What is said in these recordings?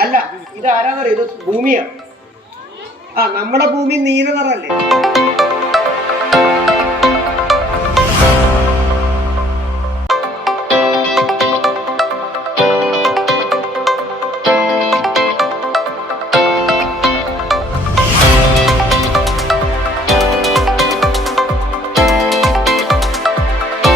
അല്ല ഇത് ആരാന്നറിയ ഇത് ഭൂമിയാണ് ആ നമ്മുടെ ഭൂമി നീല നിറല്ലേ?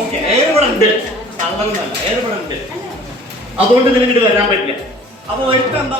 ഓക്കെ ഇവിടെ ഉണ്ട് അതുകൊണ്ട് നിനക്ക് ഇങ്ങോട്ട് വരാൻ പറ്റില്ല. അപ്പൊ എന്താ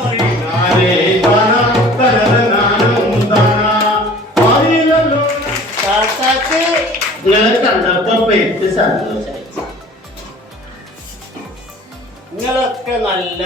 നിങ്ങളൊക്കെ നല്ല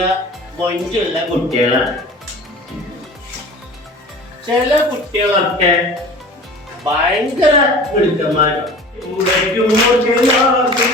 മൊഞ്ചുള്ള കുട്ടികളാണ്. ചില കുട്ടികളൊക്കെ ഭയങ്കര മിടുക്കന്മാരാണ്. ഉടയ്ക്കുമോ ചെല്ലാതെ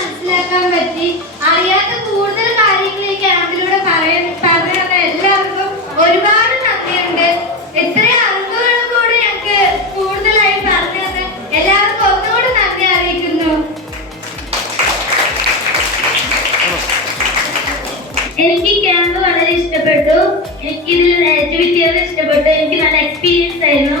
എനിക്ക് ഇതിൽ ആക്ടിവിറ്റികൾ ഇഷ്ടപ്പെട്ടു എനിക്ക് നല്ല എക്സ്പീരിയൻസ് ആയിരുന്നു.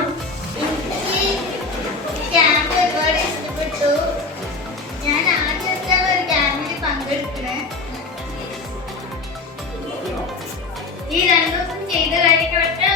ക്യാമ്പ് ഒരുപാട് ഞാൻ ഒരു ഈ രണ്ടു ദിവസം ചെയ്ത കാര്യങ്ങളൊക്കെ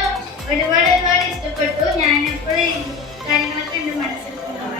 ഒരുപാട് ഒരുപാട് ഇഷ്ടപ്പെട്ടു. ഞാൻ എപ്പോഴും കാര്യങ്ങളൊക്കെ എന്റെ മനസ്സിൽ കൊണ്ടുപോകാം